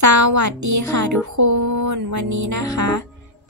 สวัสดีค่ะทุกคน วันนี้นะคะ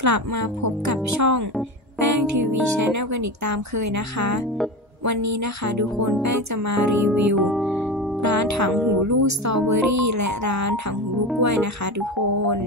กลับมาพบกับช่องแป้ง TV Channel กันอีกตามเคยนะคะ วันนี้นะคะทุกคนแป้งจะมารีวิว ร้านถังหูลู่สตรอเบอรี่และร้านถังหูลู่กล้วยนะคะทุกคน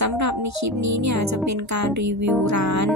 สำหรับในคลิปนี้เนี่ยจะเป็นการรีวิวร้าน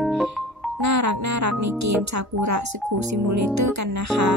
น่ารักน่ารักในเกม Sakura School Simulator กันนะคะ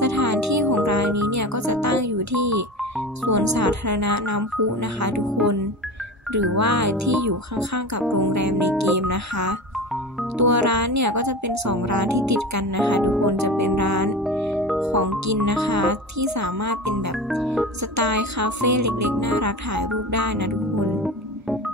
สถานที่ของร้านนี้เนี่ยก็จะตั้งอยู่ที่ สวนสาธารณะน้ำพุนะคะทุกคน หรือว่าที่อยู่ข้างๆกับโรงแรมในเกมนะคะ ตัวร้านเนี่ยก็จะเป็น 2 ร้านที่ติดกันนะคะ ทุกคนจะเป็นร้านของกินนะคะที่สามารถเป็นแบบสไตล์คาเฟ่เล็กๆ น่ารักถ่ายรูปได้นะทุกคน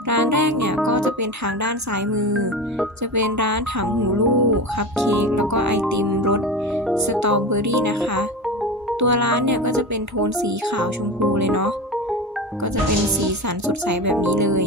ร้านแรกเนี่ยก็จะเป็นทางด้านซ้ายมือ จะเป็นร้านถังหูลูกคัพเค้กแล้วก็ไอติมรสสตรอเบอรี่นะคะ ตัวร้านเนี่ยก็จะเป็นโทนสีขาวชมพูเลยเนาะ ก็จะเป็นสีสันสดใสแบบนี้เลย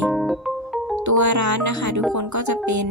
ตัวร้านนะคะ ทุกคนก็จะเป็น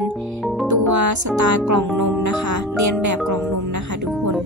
ตัวสไตล์กล่องนมนะคะ เรียนแบบกล่องนมนะคะ ทุกคน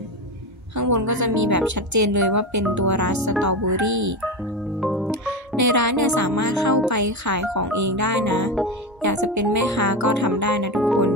ข้างบนก็จะมีแบบชัดเจนเลยว่าเป็นตัวร้านสตรอเบอรี่ในร้านเนี่ยสามารถเข้าไปขายของเองได้นะ อยากจะเป็นแม่ค้าก็ทำได้นะทุกคน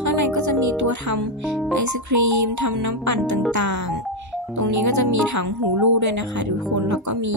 ข้างในก็จะมีตัวทำไอศครีมทำน้ำปั่นต่างๆ ตรงนี้ก็จะมีถังหูลูกด้วยนะคะ ทุกคนแล้วก็มี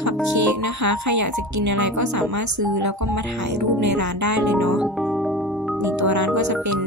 คัพเค้กนะคะ ใครอยากจะกินอะไรก็สามารถซื้อแล้วก็มาถ่ายรูปในร้านได้เลยเนาะนี่ตัวร้านก็จะเป็น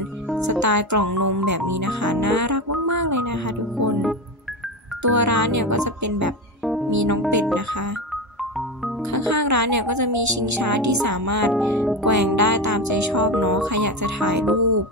สไตล์กล่องนมแบบนี้นะคะน่ารักมากๆเลยนะคะ ทุกคน ตัวร้านเนี่ยก็จะเป็นแบบมีน้องเป็ดนะคะ ข้างๆร้านเนี่ยก็จะมีชิงช้าที่สามารถแกว่งได้ตามใจชอบเนาะใครอยากจะถ่ายรูป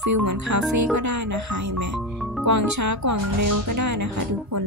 ฟิลเหมือนคาเฟ่ก็ได้นะคะเห็นไหมกวางช้ากวางเร็วก็ได้นะคะทุกคน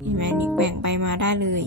เห็นไหมนี่แกว่งไปมาได้เลย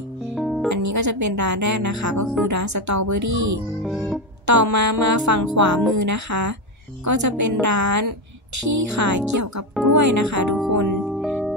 อันนี้ก็จะเป็นร้านแรกนะคะ ก็คือร้านสตรอเบอรี่ ต่อมามาฝั่งขวามือนะคะ ก็จะเป็นร้านที่ขายเกี่ยวกับกล้วยนะคะ ทุกคน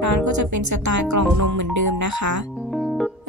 ร้านก็จะเป็นสไตล์กล่องนมเหมือนเดิมนะคะ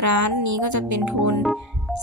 ร้านนี้ก็จะเป็นโทน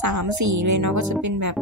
สามสีเลยเนาะก็จะเป็นแบบ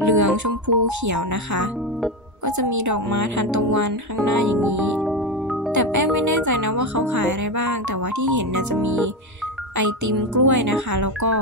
เหลืองชมพูเขียวนะคะ ก็จะมีดอกไม้ทานตะวันข้างหน้าอย่างนี้ แต่แป้งไม่แน่ใจนะว่าเขาขายอะไรบ้าง แต่ว่าที่เห็นน่าจะมีไอติมกล้วยนะคะ แล้วก็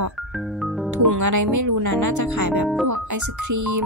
ถุงอะไรไม่รู้นะน่าจะขายแบบพวกไอศครีม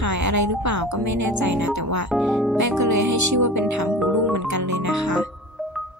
ขายอะไรหรือเปล่าก็ไม่แน่ใจนะ แต่ว่าแป้งก็เลยให้ชื่อว่าเป็นถังหูลูกเหมือนกันเลยนะคะ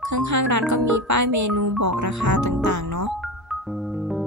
ข้างๆร้านก็มีป้ายเมนูบอกราคาต่างๆเนาะ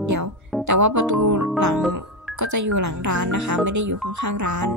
เดี๋ยว แต่ว่าประตูหลังก็จะอยู่หลังร้านนะคะ ไม่ได้อยู่ข้างๆร้าน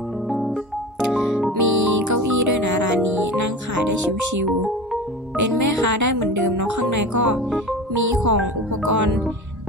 มีเก้าอี้ด้วยนะร้านนี้นั่งขายได้ชิวๆเป็นแม่ค้าได้เหมือนเดิมเนาะข้างในก็มีของอุปกรณ์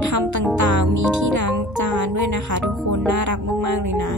ทำต่างๆ มีที่ล้างจานด้วยนะคะ ทุกคนน่ารักมากๆเลยนะ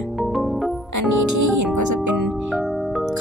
อันนี้ที่เห็นก็จะเป็น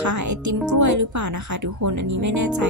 ขายไอติมกล้วยหรือเปล่านะคะ ทุกคนอันนี้ไม่แน่ใจ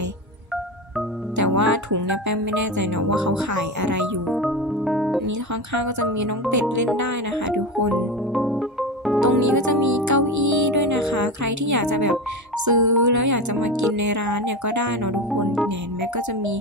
แต่ว่าถุงเนี่ยแป้งไม่แน่ใจนะว่าเขาขายอะไรอยู่อันนี้ข้างๆก็จะมีน้องเป็ดเล่นได้นะคะ ทุกคน ตรงนี้ก็จะมีเก้าอี้ด้วยนะคะ ใครที่อยากจะแบบซื้อแล้วอยากจะมากินในร้านเนี่ยก็ได้เนาะทุกคนเห็นไหมก็จะมี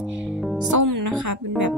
ส้มนะคะ เป็นแบบ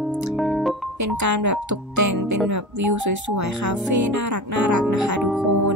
เป็นการแบบตกแต่งเป็นแบบวิวสวยๆคาเฟ่น่ารักน่ารักนะคะทุกคน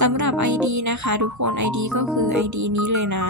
สำหรับ ID นะคะ ทุกคน ID ก็คือ ID นี้เลยนะ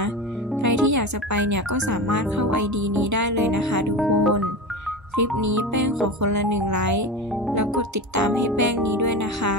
ที่อยากจะไปเนี่ยก็สามารถเข้า ID นี้ได้เลยนะคะทุกคน คลิปนี้แป้งขอคนละหนึ่งไลค์แล้วกดติดตามให้แป้งนี้ด้วยนะคะ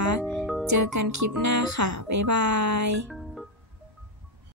เจอกันคลิปหน้าค่ะ บ๊ายบาย